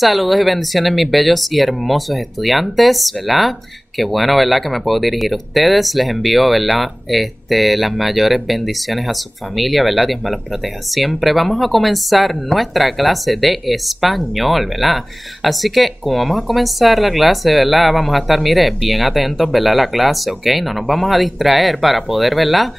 Saludos y bendiciones mis bellos y hermosos estudiantes, ¿verdad? Qué bueno, ¿verdad? Que me puedo dirigir a ustedes. Les envío, ¿verdad? Este, las mayores bendiciones a su familia, ¿verdad? Dios me los proteja siempre. Vamos a comenzar nuestra clase de español, ¿verdad? Así que, como vamos a comenzar la clase, ¿verdad? Vamos a estar, mire, bien atentos, ¿verdad? A la clase, ¿ok? No nos vamos a distraer para poder, ¿verdad?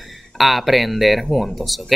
aprender juntos, ¿ok?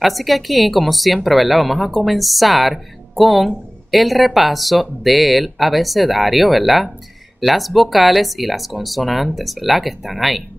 Así que aquí, como siempre, ¿verdad? Vamos a comenzar con el repaso del abecedario, ¿verdad? Las vocales y las consonantes, ¿verdad? Que están ahí.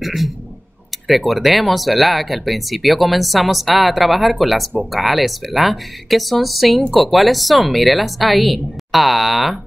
Recordemos, ¿verdad? Que al principio comenzamos a trabajar con las vocales, ¿verdad? Que son cinco. ¿Cuáles son? Mírelas ahí. A,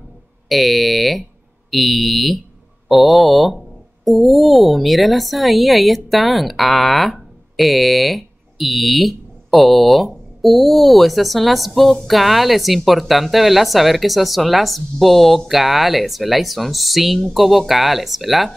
E, I, O, U. Mírelas ahí, ahí están. A, E, I, O, Uh, esas son las vocales. Importante, ¿verdad? Saber que esas son las vocales, ¿verdad? Y son cinco vocales, ¿verdad?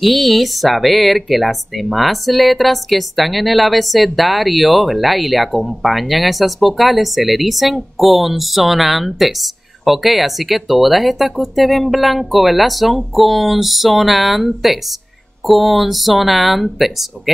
Y saber que las demás letras que están en el abecedario, ¿verdad? Y le acompañan a esas vocales, se le dicen consonantes. Ok, así que todas estas que usted ve en blanco, ¿verdad? Son consonantes. Consonantes, ¿ok?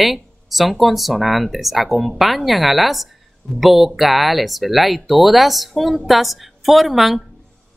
Son consonantes. Acompañan a las vocales, ¿verdad? Y todas juntas forman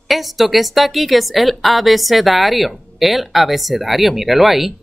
esto que está aquí, que es el abecedario. El abecedario, míralo ahí,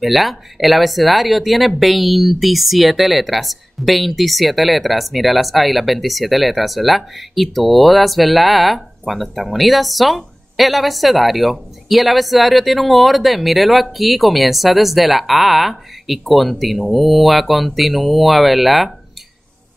¿verdad? El abecedario tiene 27 letras. 27 letras, míralas ahí, las 27 letras, ¿verdad? Y todas, ¿verdad? Cuando están unidas son el abecedario. Y el abecedario tiene un orden, mírelo aquí, comienza desde la A y continúa, continúa, ¿verdad?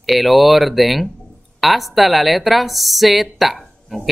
El orden hasta la letra Z, ¿ok?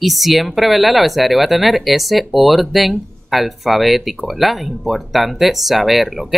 Y siempre, ¿verdad? El abecedario va a tener ese orden alfabético, ¿verdad? Importante saberlo, ¿ok?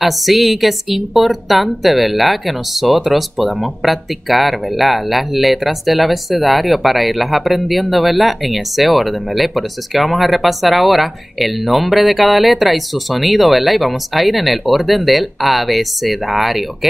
Así que es importante, ¿verdad? Que nosotros podamos practicar, ¿verdad? Las letras del abecedario para irlas aprendiendo, ¿verdad? En ese orden, ¿verdad? por eso es que vamos a repasar ahora el nombre de cada letra y su sonido, ¿verdad? Y vamos a ir en el orden del abecedario, ¿ok?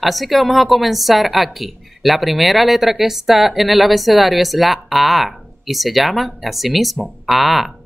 Así que vamos a comenzar aquí. La primera letra que está en el abecedario es la A y se llama así mismo, A,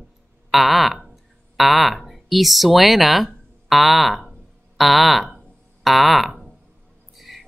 A, A. Y suena A. A, A.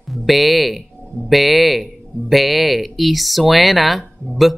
B, B, B. Y suena B,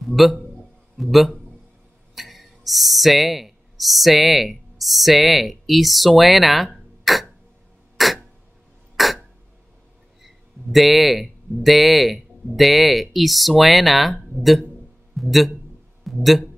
B, B. C, C, C. Y suena K, K, K. D, D, D. Y suena D, D, D.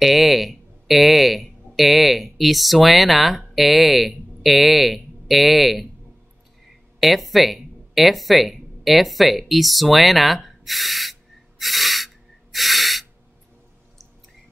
E, E, e y suena E, E, E. F, F, F y suena F, F, F.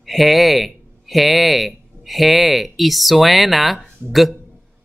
G, G, G y suena G,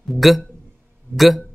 G, G.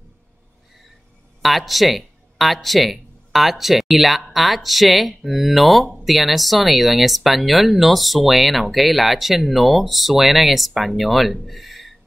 H, H, H. Y la H no tiene sonido. En español no suena, ¿ok? La H no suena en español.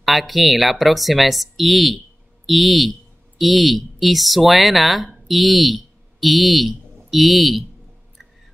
Aquí, la próxima es I, I, I. Y suena I, I, I.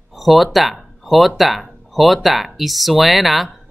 J, J, J. Y suena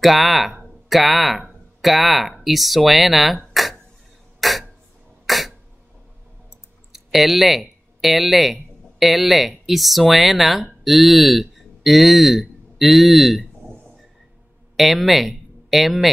K, K, K. Y suena L, L, L y suena L, L, L. M, M,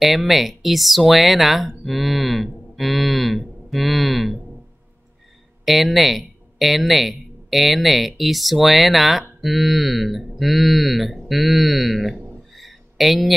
M y suena M, M, M. N, N, N y suena N, N, N. Ñ,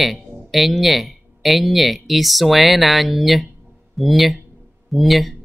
Ñ, Ñ y suena Ñ, Ñ, Ñ.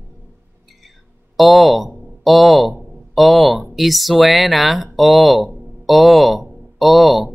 O, O, O, y suena O, O, O.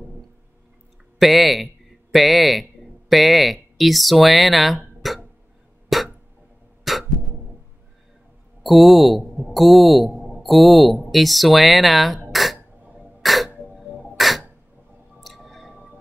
P, P, P, y suena P, P, P. Q, Q, Q, y suena K, K, K.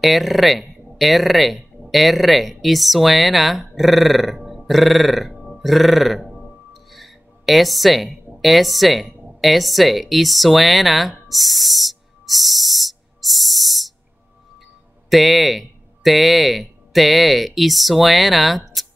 R, R, R, y suena R, R, R. S, S, S y suena S, S, S. T, T, T y suena T, T,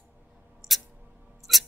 T.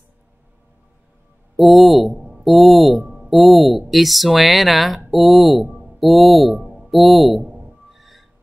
U, U, U y suena U, U, U.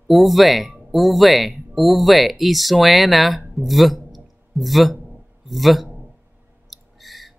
V, V, V y suena V, V, V.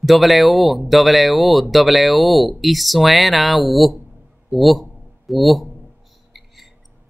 W, W, W y suena W, W, W.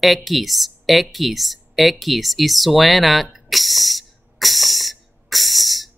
X, X, X y suena X, X, X.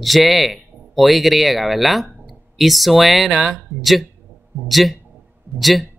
Y o Y, ¿verdad? Y suena Y, Y, Y.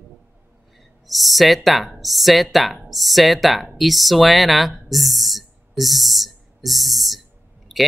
Z, Z, Z y suena Z, Z, Z. ¿Ok?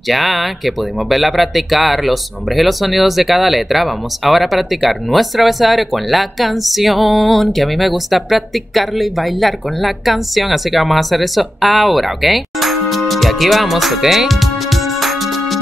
Ya que pudimos verla practicar los nombres y los sonidos de cada letra, vamos ahora a practicar nuestro abecedario con la canción, que a mí me gusta practicarlo y bailar con la canción, así que vamos a hacer eso ahora, ¿ok? Y aquí vamos, ¿ok?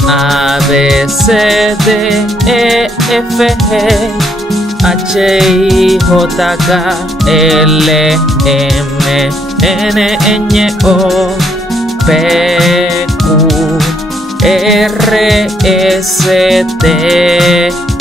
A, B, C, D, E, F, G, H, I, J, K, L, M, N, N, O, P, R, S, T,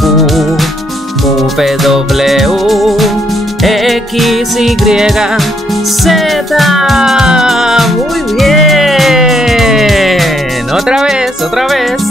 U, W, X, Y, Z. Muy bien. Otra vez, otra vez.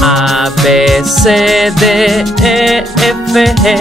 A, B, C, D, E, F, G.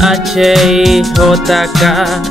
H, I, J, K,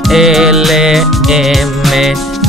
L, M,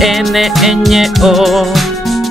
N, N, O,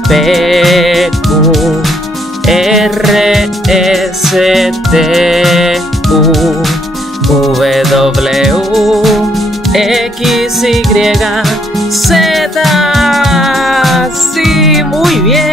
P, Q, R, S, T, U, W, X, Y, Z. Sí, muy bien.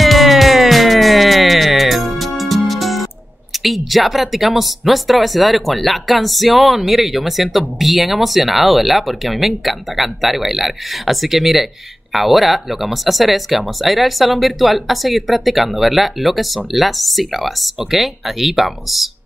Y ya practicamos nuestro abecedario con la canción. Mire, yo me siento bien emocionado, ¿verdad? Porque a mí me encanta cantar y bailar. Así que mire, ahora lo que vamos a hacer es que vamos a ir al salón virtual a seguir practicando, ¿verdad? Lo que son las sílabas, ¿ok? Ahí vamos.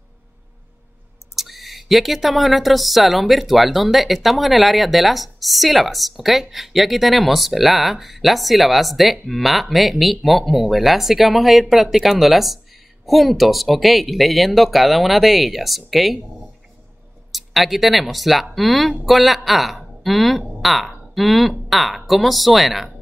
Y aquí estamos en nuestro salón virtual donde estamos en el área de las sílabas, ¿ok? Y aquí tenemos, ¿verdad? Las sílabas de ma, me, mi, mo, ¿verdad? Así que vamos a ir practicándolas juntos, ¿ok? Leyendo cada una de ellas, ¿ok? Aquí tenemos la M con la A. M, A, M, A. ¿Cómo suena?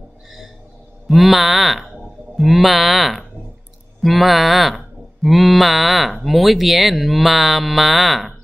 Ma, ma, ma, ma. Muy bien, mamá.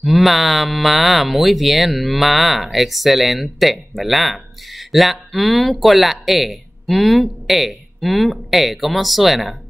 Mamá, muy bien, ma, excelente, ¿verdad? La M con la E, M, E, M, E, ¿cómo suena?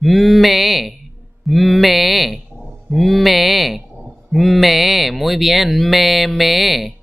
Me, me, me, me, muy bien, me, me,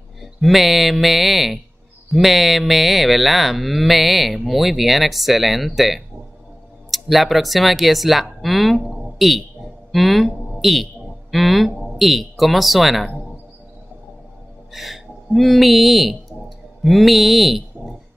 me, me, me, me, ¿verdad? Me, muy bien, excelente. La próxima aquí es la M, I, M, I, M, I, ¿cómo suena? Mi, mi,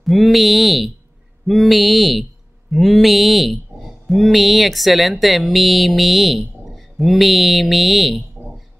mi, mi, mi. Mi, excelente. Mi, mi. Mi, mi.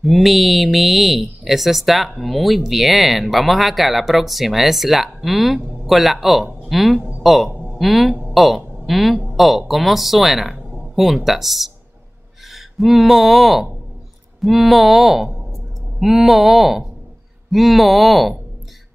Mimi. Eso está muy bien. Vamos acá, la próxima es la M con la O. M, O, M, O, M, O. ¿Cómo suena? Juntas. Mo, mo, mo, mo,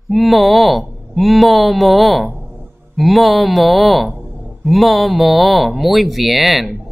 mo, momo, momo, momo. Muy bien.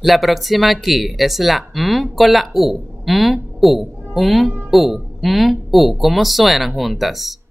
La próxima aquí es la M con la U. M, U, M, U, M, U. ¿Cómo suenan juntas?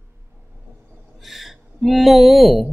Mu,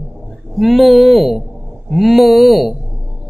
mu, mu,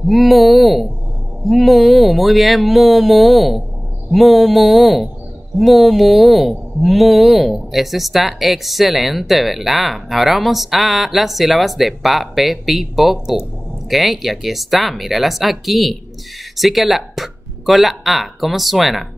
mu, mu. Muy bien, mu, mu, mu, mu. Mu, mu, mu. Eso está excelente, ¿verdad? Ahora vamos a las sílabas de pa, pe, pi, po, pu. ¿Ok? Y aquí está, míralas aquí. Así que la p con la a, ¿cómo suena?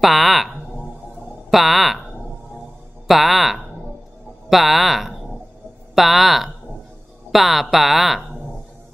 Pa. Pa. Pa. Pa. Pa.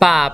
pa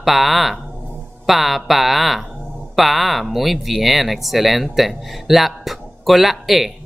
pa, pa Pa. Muy bien, excelente. La p con la e.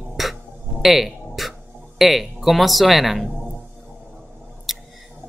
P, e. P, e. ¿Cómo suenan?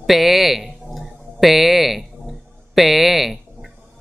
P. P. P.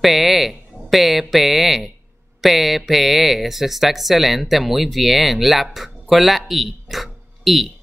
P. P. P. P. P. Eso está excelente. Muy bien. La P con la I. P, I.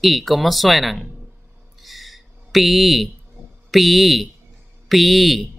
I. ¿Cómo suenan? Pi. Pi. Pi.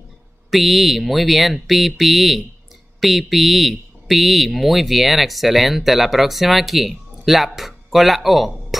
Pi. Muy bien. Pi. Pi. Pi. Pi. Muy bien. Excelente. La próxima aquí. La P con la O.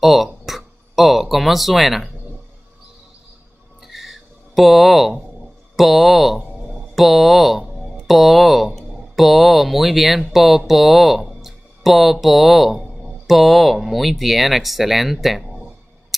O. O. ¿Cómo suena? Po. Po. Po. Po. Po. Muy bien. Po. Po. Po. Po. Po. Muy bien. Excelente.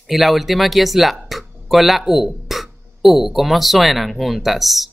Y la última aquí es la P con la U. P, U. ¿Cómo suenan juntas?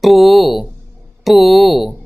Pu. Pu.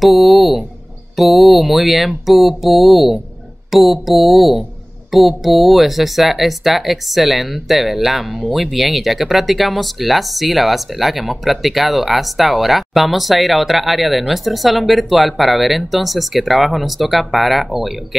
Pu. Pu. Muy bien. Pu. Pu. Pu. Pu. Pu. Pu. Eso está, está excelente, ¿verdad? Muy bien. Y ya que practicamos las sílabas, ¿verdad? Que hemos practicado hasta ahora, vamos a ir a otra área de nuestro salón virtual para ver entonces qué trabajo nos toca para hoy, ¿ok?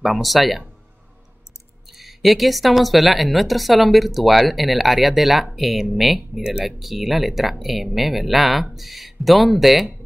Vamos allá. Y aquí estamos, ¿verdad? En nuestro salón virtual, en el área de la M. Miren aquí la letra M, ¿verdad? Donde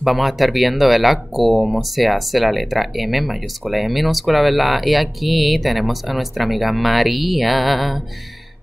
vamos a estar viendo, ¿verdad? Cómo se hace la letra M mayúscula y minúscula, ¿verdad? Y aquí tenemos a nuestra amiga María.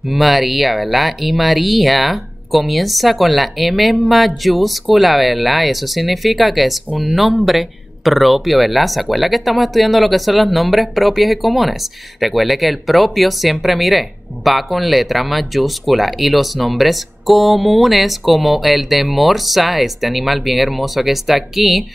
María, ¿verdad? Y María comienza con la M mayúscula, ¿verdad? Y eso significa que es un nombre propio, ¿verdad? ¿Se acuerda que estamos estudiando lo que son los nombres propios y comunes? Recuerde que el propio siempre, mire, va con letra mayúscula y los nombres comunes como el de Morsa, este animal bien hermoso que está aquí,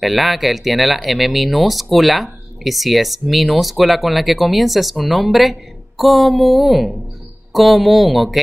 ¿verdad? Que él tiene la M minúscula y si es minúscula con la que comienza es un nombre común, común, ¿ok?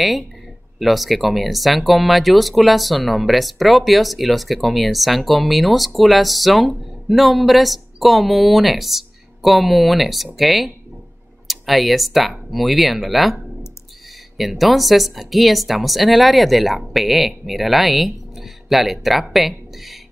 Los que comienzan con mayúsculas son nombres propios y los que comienzan con minúsculas son nombres comunes. Comunes, ¿ok? Ahí está. Muy bien, ¿verdad? Y entonces aquí estamos en el área de la P. Mírala ahí. La letra P.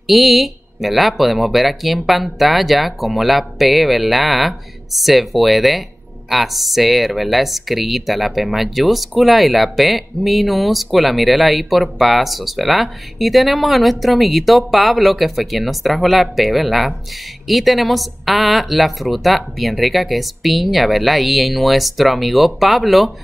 Y, ¿verdad? Podemos ver aquí en pantalla cómo la P, ¿verdad? Se puede hacer, ¿verdad? Escrita la P mayúscula y la P minúscula. Mírela ahí por pasos, ¿verdad? Y tenemos a nuestro amiguito Pablo, que fue quien nos trajo la P, ¿verdad? Y tenemos a la fruta bien rica que es piña, ¿verdad? Y nuestro amigo Pablo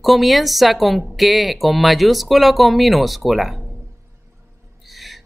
comienza con qué? ¿Con mayúscula o con minúscula?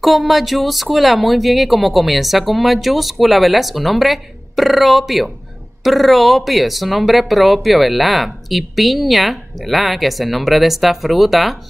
Con mayúscula, muy bien. Y como comienza con mayúscula, ¿verdad? Es un nombre propio propio, es un nombre propio, ¿verdad? Y piña, ¿verdad? Que es el nombre de esta fruta,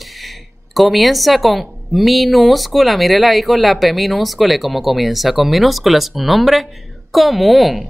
comienza con minúscula, mírela ahí con la P minúscula, y como comienza con minúscula, es un nombre común,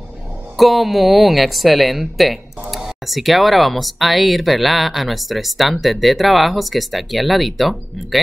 común, excelente. Así que ahora vamos a ir, ¿verdad? A nuestro estante de trabajos que está aquí al ladito, ¿ok?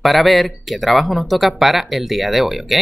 Para ver qué trabajo nos toca para el día de hoy, ¿ok?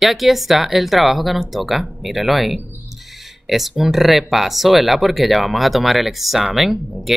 Y aquí está el trabajo que nos toca, mírelo ahí. Es un repaso, ¿verdad? Porque ya vamos a tomar el examen, ¿ok?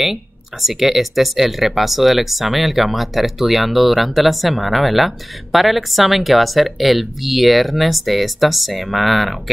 Así que este es el repaso del examen, el que vamos a estar estudiando durante la semana, ¿verdad? Para el examen que va a ser el viernes de esta semana, ¿ok?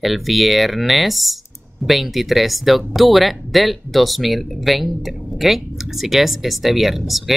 El viernes 23 de octubre del 2020, ¿ok? Así que es este viernes, ¿ok?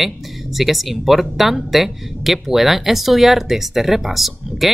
Así que es importante que puedan estudiar de este repaso, ¿ok?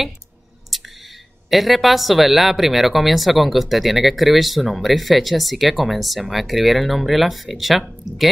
El repaso, ¿verdad? Primero comienza con que usted tiene que escribir su nombre y fecha, así que comencemos a escribir el nombre y la fecha, ¿ok?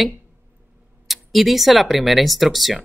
Y dice la primera instrucción,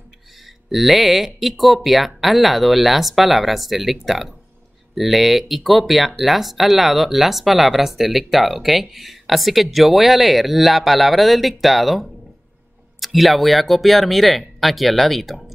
lee y copia al lado las palabras del dictado. Lee y copia las al lado las palabras del dictado, ¿ok? Así que yo voy a leer la palabra del dictado y la voy a copiar, mire, aquí al ladito.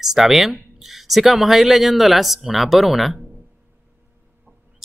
¿Está bien? Así que vamos a ir leyéndolas una por una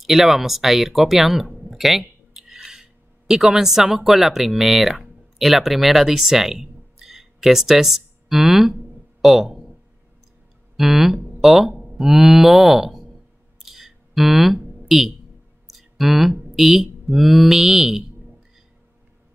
y la vamos a ir copiando, ¿ok? Y comenzamos con la primera. Y la primera dice ahí que esto es m, o. M, o, mo. M, i. M, i, mi.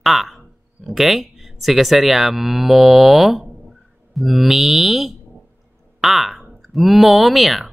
a. ¿Ok? Así que sería mo, mi, a. Momia.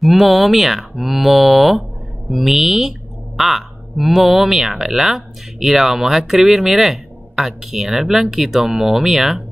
Momia. Mo, mi, a. Momia, ¿verdad? Y la vamos a escribir, mire, aquí en el blanquito, momia.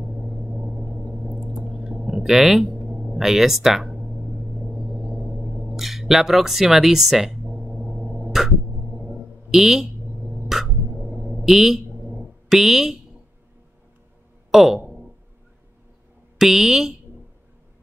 ¿Ok? Ahí está. La próxima dice p, i, p, i, o. Pi,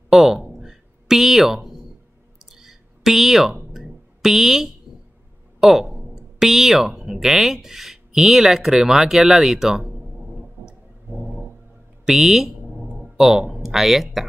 o. Pío. Pío. Pi, o. Pío. ¿Ok? Y la escribimos aquí al ladito. Pi, o. Ahí está.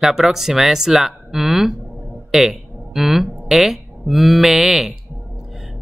La próxima es la m, e. M, e, me.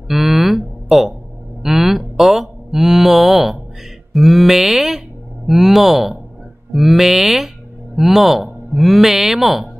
M, o. M, o, mo. Me, mo. Me, mo. Memo.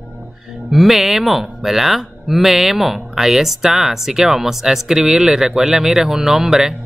Memo, ¿verdad? Memo. Ahí está. Así que vamos a escribirlo. Y recuerde, mire, es un nombre.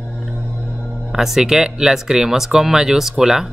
Así que la escribimos con mayúscula.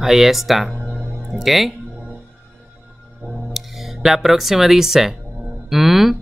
Ahí está. ¿Ok? La próxima dice m,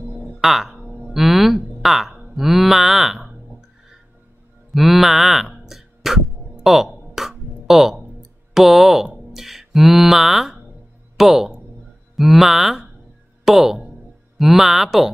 a, m, a, ma, ma, p, o, p, o, po, ma, po, ma, po, mapo,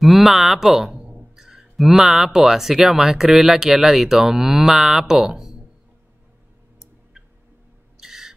mapo, mapo. Así que vamos a escribirla aquí al ladito, mapo.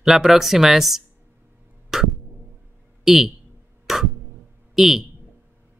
La próxima es p, i, p, i,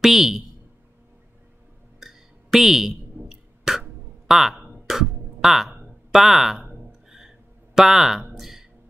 pi, pi, p, a, p, a, pa, pa,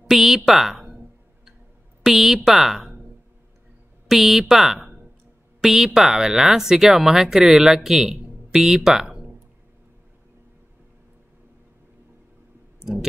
pipa, pipa, pipa, pipa, ¿verdad? Así que vamos a escribirlo aquí, pipa. ¿Ok?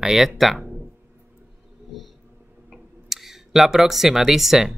Ahí está. La próxima dice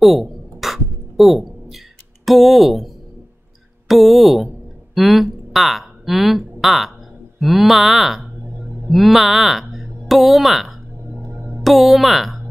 u, u, pu, pu, m, a, m, a, ma, ma, puma, puma,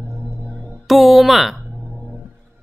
puma.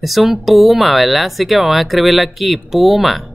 Es un puma, ¿verdad? Así que vamos a escribirlo aquí, puma.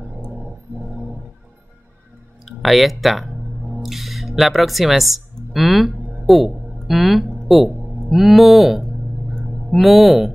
Ahí está. La próxima es m, u, m, u, mu, mu,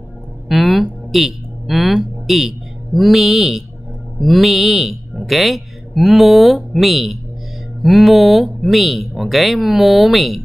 m, i, m, i, mi, mi, ¿ok? Mu, mi, mu, mi, ¿ok? Mu, mi,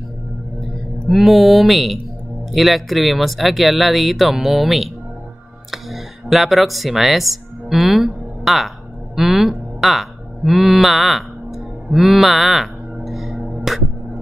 mu, mi. Y la escribimos aquí al ladito, mu, mi. La próxima es m, a, m, a, ma, ma, p,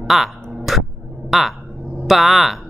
a, a, pa,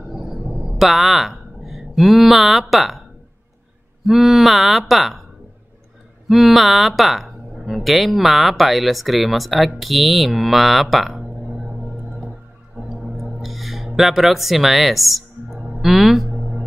pa, mapa, mapa, mapa. Ok, mapa. Y lo escribimos aquí, mapa. La próxima es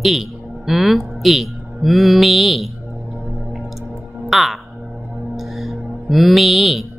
i, m, i, mi, a, mi,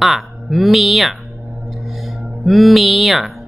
a, mía, mía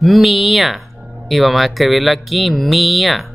mía. Y vamos a escribirlo aquí, mía.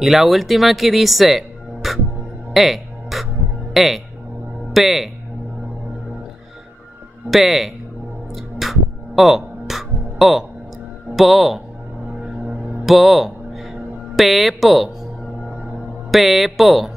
Y la última aquí dice p, e, e, p, p, o, o, po, po, pepo, pepo,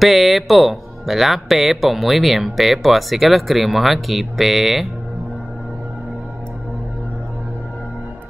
pepo. ¿verdad? Pepo, muy bien, Pepo. Así que lo escribimos aquí. P.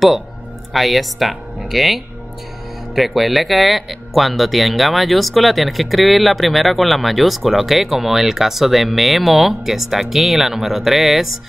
Po. Ahí está, ¿ok? Recuerde que cuando tenga mayúscula tienes que escribir la primera con la mayúscula, ¿ok? Como el caso de Memo, que está aquí, la número 3.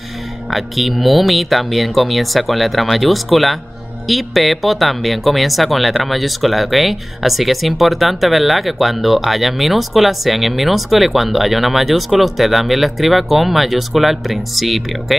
Aquí Mumi también comienza con letra mayúscula. Y Pepo también comienza con letra mayúscula, ¿ok? Así que es importante, ¿verdad? Que cuando haya minúsculas sean en minúscula y cuando haya una mayúscula usted también lo escriba con mayúscula al principio, ¿ok?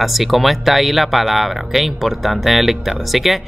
así como está ahí la palabra, ¿ok? Importante en el dictado. Así que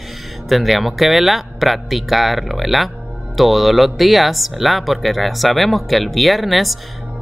tendríamos que, verla, Practicarlo, ¿verdad? Todos los días, ¿verdad? Porque ya sabemos que el viernes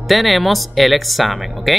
tenemos el examen, ¿ok?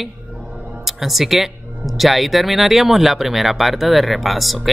Así que ya ahí terminaríamos la primera parte del repaso, ¿ok?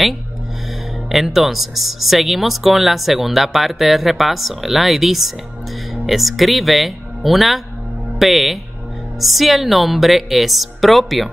Entonces, seguimos con la segunda parte del repaso, ¿verdad? Y dice, escribe una P si el nombre es propio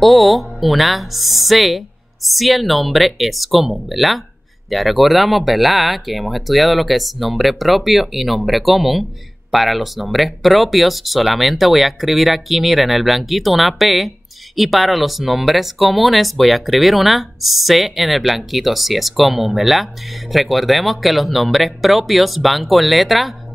o una C si el nombre es común, ¿verdad? Ya recordamos, ¿verdad? Que hemos estudiado lo que es nombre propio y nombre común. Para los nombres propios solamente voy a escribir aquí, miren, en el blanquito una P y para los nombres comunes voy a escribir una C en el blanquito si es común, ¿verdad? Recordemos que los nombres propios van con letra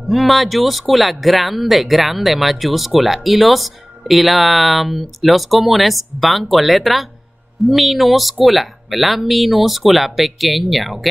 mayúscula, grande, grande, mayúscula. Y los, y la, los comunes van con letra minúscula, ¿verdad? Minúscula, pequeña, ¿ok?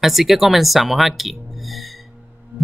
Así que comenzamos aquí.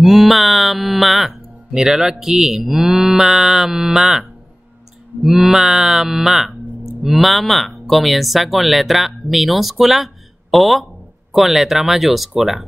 Mamá, míralo aquí. Mamá, mamá, mamá. Comienza con letra minúscula o con letra mayúscula.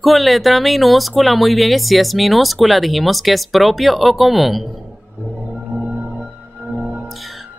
Con letra minúscula, muy bien. Y si es minúscula, dijimos que es propio o común.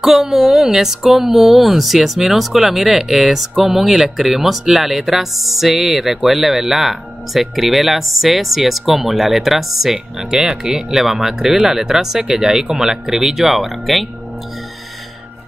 Común, es común. Si es minúscula, mire, es común y le escribimos la letra C. Recuerde, ¿verdad? Se escribe la C si es común, la letra C. ¿Ok? Aquí le vamos a escribir la letra C, que ya ahí como la escribí yo ahora, ¿ok?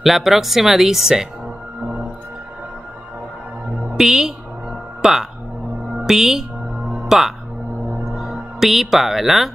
La próxima dice... Pi, pa. Pi, pa. Pipa, ¿verdad?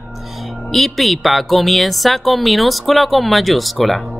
Y pipa comienza con minúscula o con mayúscula.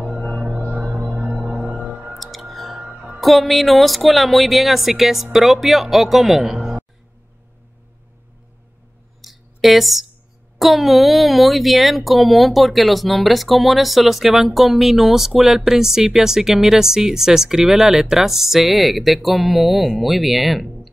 Con minúscula, muy bien, así que es propio o común. Es común, muy bien, común, porque los nombres comunes son los que van con minúscula al principio, así que mire, sí, se escribe la letra C de común, muy bien.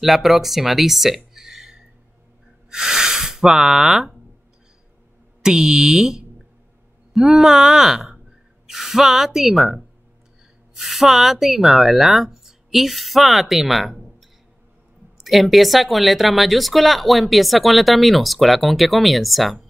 La próxima dice, Fa, ti, ma. Fátima. Fátima, ¿verdad? Y Fátima. ¿Empieza con letra mayúscula o empieza con letra minúscula? ¿Con qué comienza?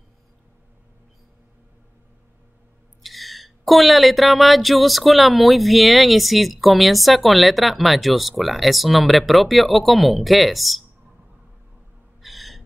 Con la letra mayúscula, muy bien. Y si comienza con letra mayúscula, ¿es un nombre propio o común? ¿Qué es?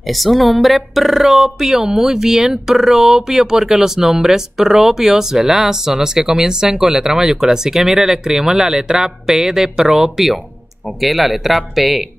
Es un nombre propio, muy bien propio, porque los nombres propios, ¿verdad? Son los que comienzan con letra mayúscula. Así que mire, le escribimos la letra P de propio. ¿Ok? La letra P.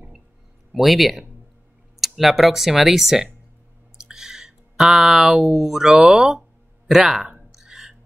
Muy bien. La próxima dice. Aurora.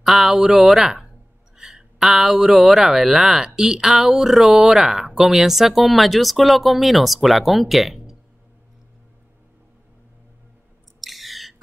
Aurora. Aurora, ¿verdad? Y aurora. ¿Comienza con mayúscula o con minúscula? ¿Con qué?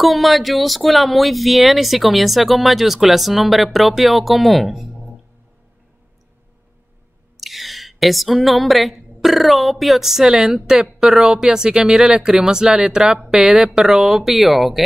Con mayúscula, muy bien. Y si comienza con mayúscula, ¿es un nombre propio o común? Es un nombre propio, excelente, propio. Así que mire, le escribimos la letra P de propio, ¿ok?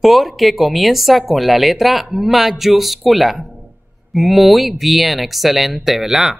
Porque comienza con la letra mayúscula. Muy bien, excelente, ¿verdad?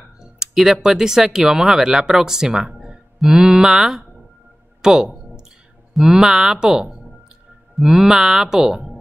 Y después dice aquí, vamos a ver la próxima. Mapo. Mapo. Mapo.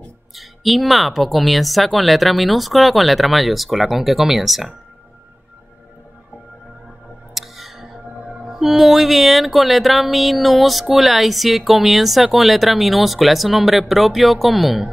Y mapo comienza con letra minúscula o con letra mayúscula. ¿Con qué comienza? Muy bien, con letra minúscula. Y si comienza con letra minúscula, ¿es un nombre propio o común?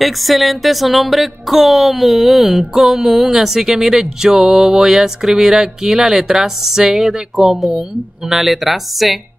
Excelente, es un nombre común, común. Así que mire, yo voy a escribir aquí la letra C de común. Una letra C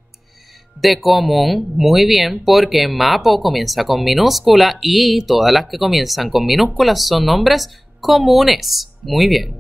de común, muy bien, porque Mapo comienza con minúscula y todas las que comienzan con minúsculas son nombres comunes. Muy bien.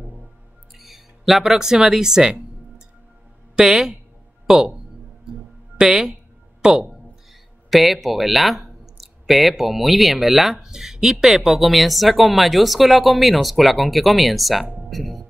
La próxima dice Pepo. Pepo. Pepo, ¿verdad? Pepo, muy bien, ¿verdad? Y Pepo comienza con mayúscula o con minúscula. ¿Con qué comienza?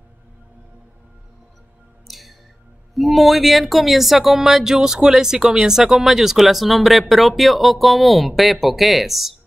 Muy bien, comienza con mayúscula y si comienza con mayúscula es un nombre propio o común. Pepo, ¿qué es?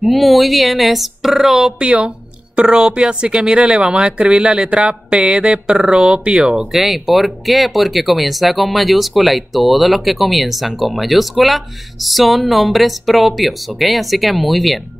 Muy bien, es propio. Propio, así que mire, le vamos a escribir la letra P de propio, ¿ok? ¿Por qué? Porque comienza con mayúscula y todos los que comienzan con mayúscula son nombres propios, ¿ok? Así que muy bien.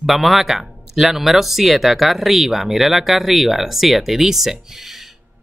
Vamos acá. La número 7, acá arriba, mírela acá arriba, la 7, dice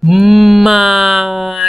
María.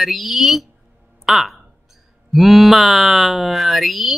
María.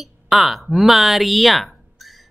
María.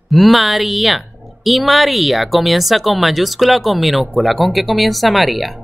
María. Y María comienza con mayúscula o con minúscula. ¿Con qué comienza María?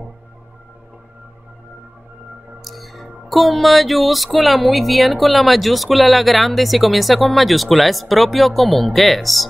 Con mayúscula, muy bien, con la mayúscula la grande. Si comienza con mayúscula, ¿es propio común? ¿Qué es?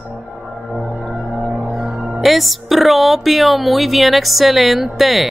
Es propio, muy bien, excelente.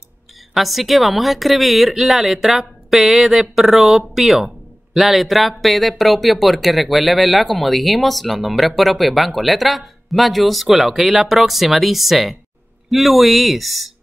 Así que vamos a escribir la letra P de propio. La letra P de propio porque recuerde, ¿verdad? Como dijimos, los nombres propios van con letra mayúscula, ¿ok? La próxima dice Luis.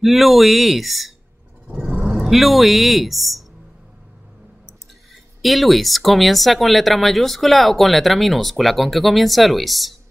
Luis. Luis. ¿Y Luis comienza con letra mayúscula o con letra minúscula? ¿Con qué comienza Luis?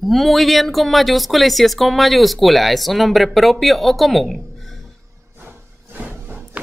Muy bien con mayúscula y si es con mayúscula, ¿es un nombre propio o común?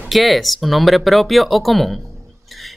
¿Qué es? ¿Un nombre propio o común?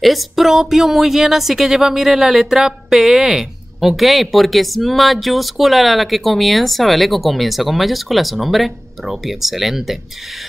Es propio, muy bien, así que lleva, mire, la letra P. Ok, porque es mayúscula la que comienza, ¿vale? Comienza con mayúscula, es un nombre propio, excelente.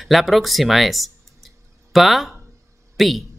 La próxima es pa, pi,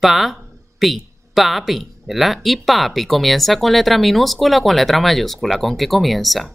pa, pi papi, ¿verdad? Y papi comienza con letra minúscula o con letra mayúscula. ¿Con qué comienza?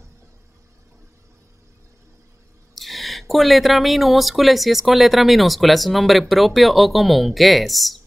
Con letra minúscula y si es con letra minúscula, ¿es un nombre propio o común? ¿Qué es?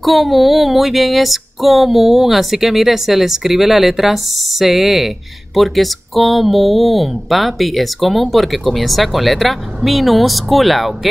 Común, muy bien, es común. Así que mire, se le escribe la letra C porque es común. Papi, es común porque comienza con letra minúscula, ¿ok?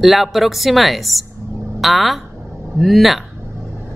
La próxima es Ana.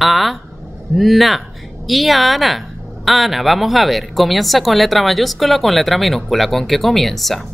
Ana. Y Ana. Ana, vamos a ver. ¿Comienza con letra mayúscula o con letra minúscula? ¿Con qué comienza?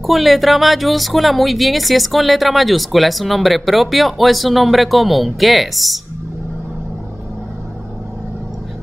Con letra mayúscula, muy bien. Y si es con letra mayúscula, ¿es un nombre propio o es un nombre común? ¿Qué es?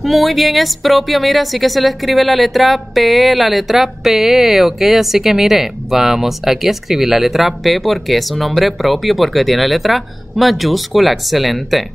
Muy bien, es propio, mira, así que se le escribe la letra P, la letra P, ok, así que mire, vamos aquí a escribir la letra P porque es un nombre propio, porque tiene letra mayúscula, excelente.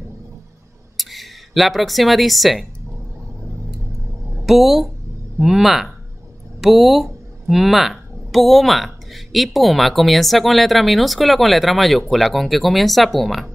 La próxima dice Puma, Puma, Puma. Y Puma comienza con letra minúscula o con letra mayúscula. ¿Con qué comienza Puma?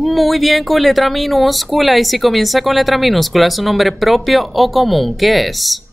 Muy bien, con letra minúscula. Y si comienza con letra minúscula, ¿es un nombre propio o común? ¿Qué es?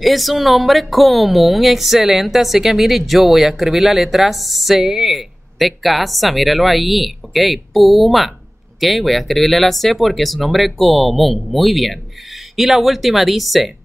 Es un nombre común, excelente. Así que mire, yo voy a escribir la letra C de casa. Míralo ahí. Ok, Puma. Ok, voy a escribirle la C porque es un nombre común. Muy bien. Y la última dice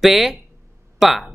Pepa.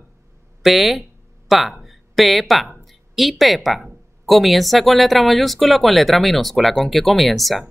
Pepa. Pepa. Y Pepa ¿Comienza con letra mayúscula o con letra minúscula? ¿Con qué comienza?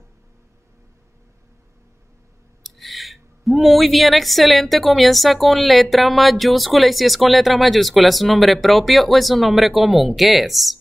Muy bien, excelente. Comienza con letra mayúscula. Y si es con letra mayúscula, ¿es un nombre propio o es un nombre común? ¿Qué es?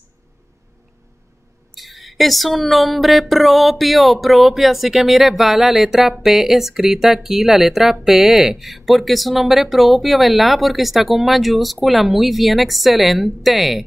Es un nombre propio, propio. Así que mire, va la letra P escrita aquí, la letra P. Porque es un nombre propio, ¿verdad? Porque está con mayúscula. Muy bien, excelente.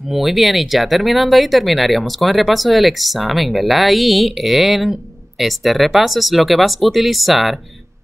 Muy bien, y ya terminando ahí, terminaríamos con el repaso del examen, ¿verdad? Y en este repaso es lo que vas a utilizar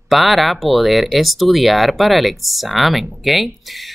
para poder estudiar para el examen, ¿ok?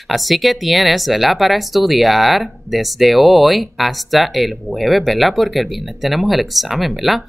Así que tienes, ¿verdad? Para estudiar desde hoy hasta el jueves, ¿verdad? Porque el viernes tenemos el examen, ¿verdad?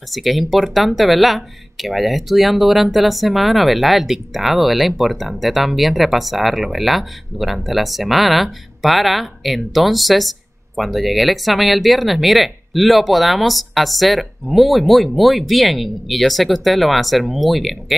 Así que es importante, ¿verdad? Que vayas estudiando durante la semana, ¿verdad? El dictado, ¿verdad? Importante también repasarlo, ¿verdad? Durante la semana para entonces, cuando llegue el examen el viernes, mire, lo podamos hacer muy, muy, muy bien. Y yo sé que ustedes lo van a hacer muy bien, ¿ok?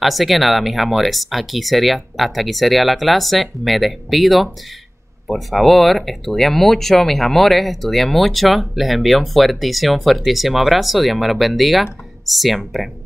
Así que nada, mis amores, aquí sería, hasta aquí sería la clase. Me despido. Por favor, estudien mucho, mis amores, estudien mucho. Les envío un fuertísimo, fuertísimo abrazo. Dios me los bendiga siempre.